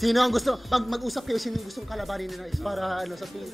Sino ang gusto, pag mag-usap kayo, sino ang gustong kalabanin nila is para ano sa team?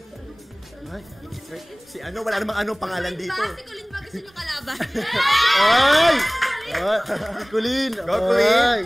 Ay, Si ano, wala namang anong pangalan dito. Ba, si Kulin ba gusto nyo kalaban? ay! Ay, si Kulin. Go, Kulin. Ay.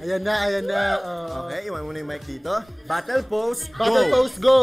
Ayan na, ayan na. Oh. Okay, iwan mo na yung mic dito. Battle pose, Battle go! pose, go!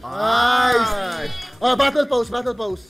Ay! Oh, battle pose, battle pose.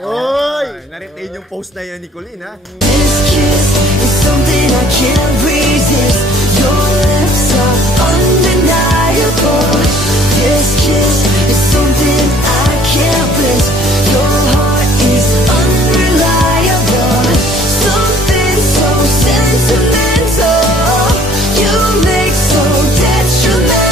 Oy! Ay, na-retain yung pose na yun ni Colleen, ha?